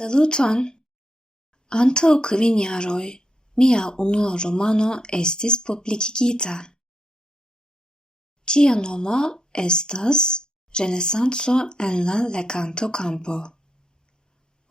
Saluton! Antau kvin jaroj mia unua romano estis publikigita. Ĝia nomo estas Renesanco en la leganto campo.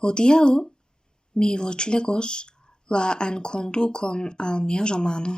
Hodiaŭ mi voĉlegos la enkondukon al mia romano.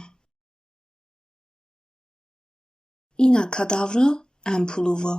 Ina cadavro en pluvo.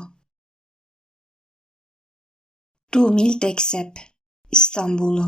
2017 Istanbulo.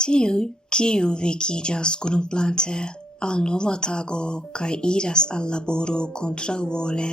Tiu, kiu vekiĝas grunplante al nova tago kaj iras al laboro kontraŭvole,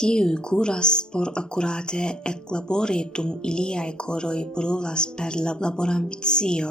kiu kuras por akurate eklabori dum iliaj koroj brulas per la laborambicio.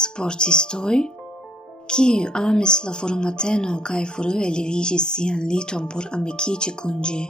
Sportistoj, kiu amis la formateno kaj frue levigis sian liton por amikiĝi kun ĝi.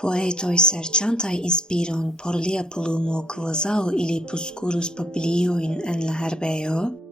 Poetoi serciantai inspiron por lia plumo quasau ili puscurus papilioin en la herbeo,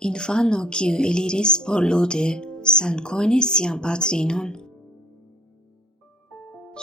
Infano kiu eliris por lude, san coine sian patrinon.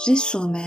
Resume,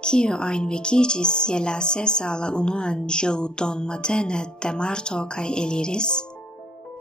kiu ajn vekiĝis je la sesa la unuan ĵeŭdon matene de marto cae eliris,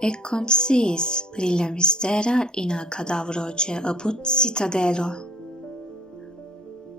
ekkonsciis pri la mistera ina cadavro ce apud citadelo.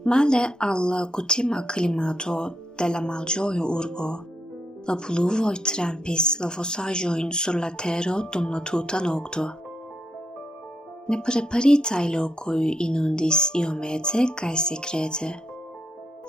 Male al kutima climato de la malĝojo urbo, la pluvoi trampis la fosaĵojn sur la tero dum la tuta nocto. Ne preparitai locoi inundis iomete cae secrete.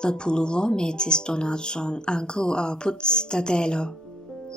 La pluvo metis donatson anco apud citadelo,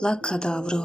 la cadavro.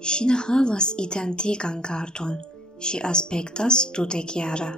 Si ne havas identigan aspectas ŝi aspektas dudekjara.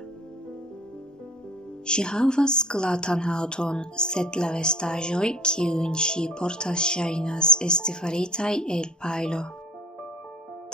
Ŝi havas glatan haŭton, sed la vestaĵoj, kiujn ŝi portas, ŝajnas esti faritaj el pajlo.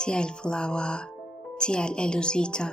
Tiel flava, tiel eluzita.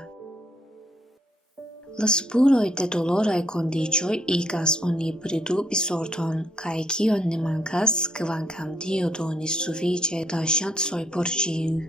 La spuroj de doloraj kondiĉoj igas oni pridubi sorton, kaj kion ne mankas, kvankam Dio donis sufiĉe da ŝancoj por ĉiu.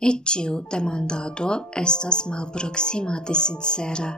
Et ciu demandado estas malproxima de sincera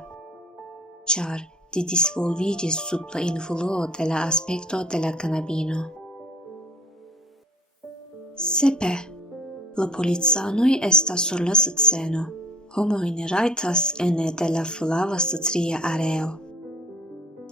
char di disvolvigis sub la influo de la aspecto de la cannabino. Sepe. La polizanoi estas sur la sceno. homo in raitas ene de la flava statria areo.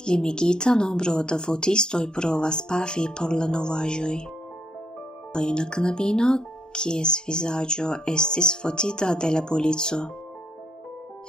Limigita nombro da votistoi provas pafi por la novajoi. La juna cannabino, kies visaggio estis fotita de la polizo,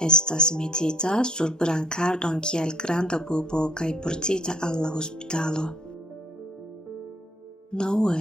estas metita sur brancardon kiel granda bubo kaj portita al la hospitalo. Noe.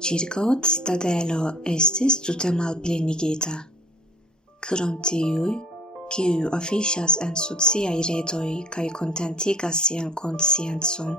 Circao stadelo estis tute malplenigita. Krom tiui, kiu officias en sociai retoi kai contentigas sian conscienzon,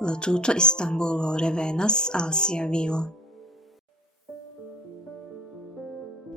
la tuto Istanbulo revenas al sia vivo.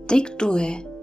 Dek due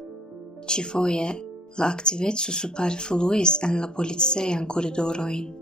Cifoje la activetso superfluis en la policean corridoroin.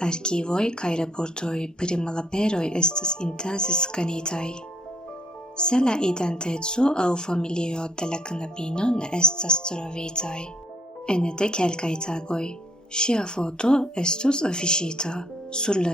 Archivoi cae reportoi pri malaperoi estas intense scanitai. Se la identezo au familio de la canabino ne estas trovitai, ene de quelcae tagoi, sia foto estus afiŝita sur la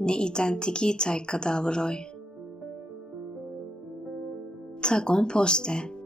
Ne identigitai cadavoroi. Tagon poste,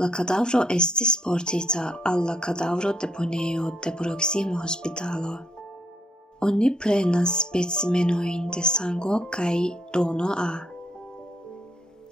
La cadavro estis portita al la cadavro deponeo de proximo hospitalo. Oni prenas specimenoin de sango cae dono a.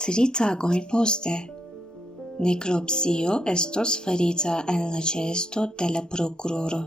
Tri tagoin poste, necropsio estos farita en la cesto de la procuroro.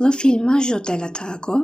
La filmaggio de la tago,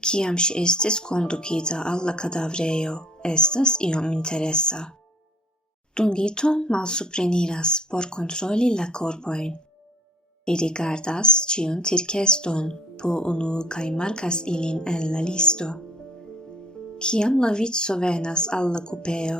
kiam si estis conducita alla la estas iom interessa. Dungito malsupreniras por kontroli la corpoin. Li rigardas ciun tirkeston po unu cae marcas ilin en la listo. Ciam la vizzo venas al la kupeo,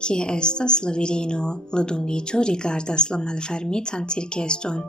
kie estas la virino, la dungito rigardas la malfermitan tirkeston,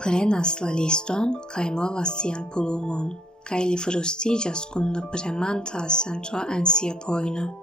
prenas la liston cae movas sian pulumon, cae li frustigas cun la premanta sento en sia poino.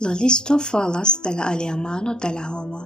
La listo falas de la alia mano de la homo.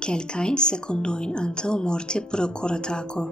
Quelcain secundoin antau morti pro corataco.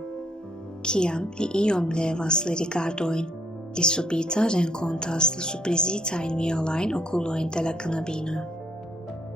Ciam li iom levas le rigardoin, li subita rencontas la surprizitain violain oculoin de la knabino.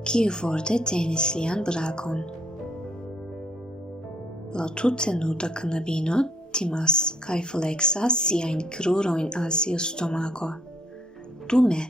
Ciu forte tenis lian bracon. La tutte nuda canabino timas cae flexas siain cruroin al siu stomaco. Dume,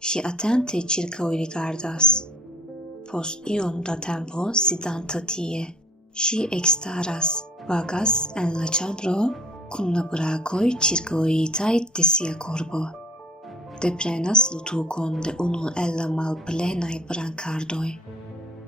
si attente circa atente rigardas. Post iom da tempo sidanta tie, si extaras, vagas en la chambro, cun la brakoj ĉirkaŭitaj de sia korpo. Deprenas lutucon de unu el la malplenai brancardoi.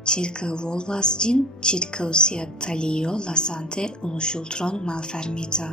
Circa volvas gin, circa sia talio lasante unu shultron malfermita.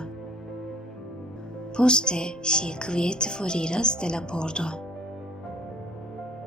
Poste si quiet foriras de la porto.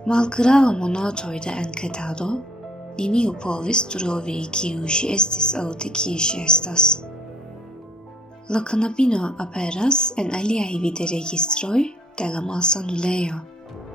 Malgrau monatoi de encetado, niniu povis trovi kiu si estis au de kiu si estas. La canabino aperas en aliai videregistroj de la malsanuleo,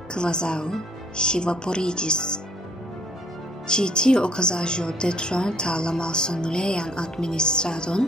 quasau si vaporigis. Ci tiu okazaĵo detronta la malsanulejan administradon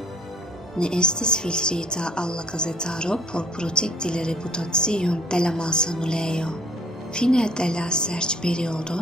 ne estis filtrita alla gazetaro por protecti le reputazion de la malsanulejo. fine della serĉ periodo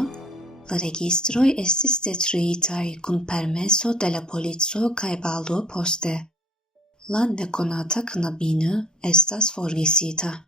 la registroj estis detruitaj kun permeso de la polico kaj poste. La nekonata knabino estas forgesita.